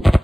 you.